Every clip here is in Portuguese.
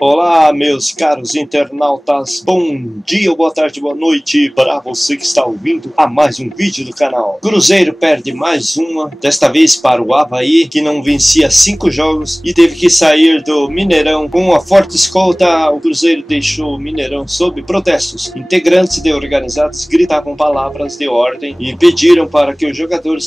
Olá, meus caros internautas, bom dia, boa tarde, boa noite para você que está ouvindo a mais um vídeo do canal. Cruzeiro perde mais uma, desta vez para o Havaí, que não vencia cinco jogos e teve que sair do Mineirão com uma forte escolta. O Cruzeiro deixou o Mineirão sob protestos. Integrantes de organizados gritavam palavras de ordem e pediram para que os jogadores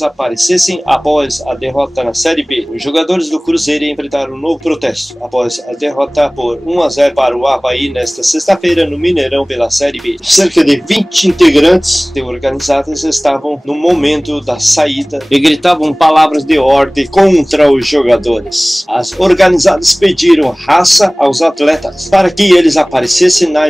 aparecessem após a derrota na Série B. Os jogadores do Cruzeiro enfrentaram um novo protesto após a derrota por 1 a 0 para o Havaí nesta sexta-feira no Mineirão pela Série B. Cerca de 20 integrantes de organizadas estavam no momento da saída e gritavam palavras de ordem contra os jogadores. As organizadas pediram raça aos atletas para que eles aparecessem na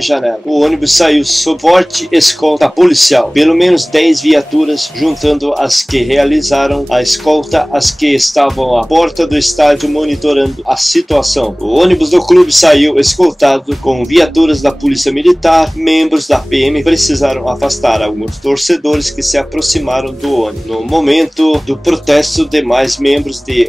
janela. O ônibus saiu sob forte escolta policial, pelo menos 10 viaturas, juntando as que realizaram a escolta às que estavam à porta do estádio monitorando a situação. O ônibus do clube saiu saiu escoltado com viaturas da Polícia Militar. Membros da PM precisaram afastar alguns torcedores que se aproximaram do ônibus. No momento do protesto, demais membros de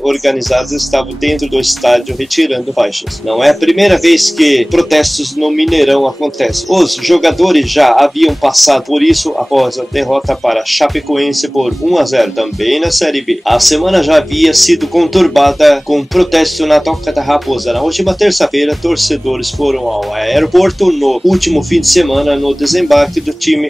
organizados estavam dentro do estádio retirando faixas. Não é a primeira vez que protestos no Mineirão acontecem. Os jogadores já haviam passado por isso após a derrota para Chapecoense por 1 a 0 também na Série B. A semana já havia sido conturbada com protesto na Toca da Raposa. Na última terça-feira, torcedores torcedores foram ao aeroporto no último fim de semana no desembarque do time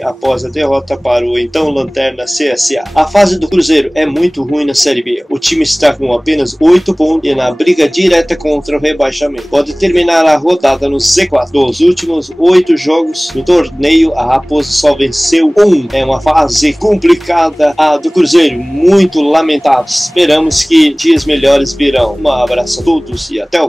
após a derrota para o então lanterna CSA. A fase do Cruzeiro é muito ruim na Série B. O time está com apenas 8 pontos e na briga direta contra o rebaixamento. Pode terminar a rodada no C4. Dos últimos 8 jogos no torneio, a Raposa só venceu um. É uma fase complicada a do Cruzeiro, muito lamentável. Esperamos que dias melhores virão. Um abraço a todos e até o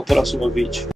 próximo vídeo.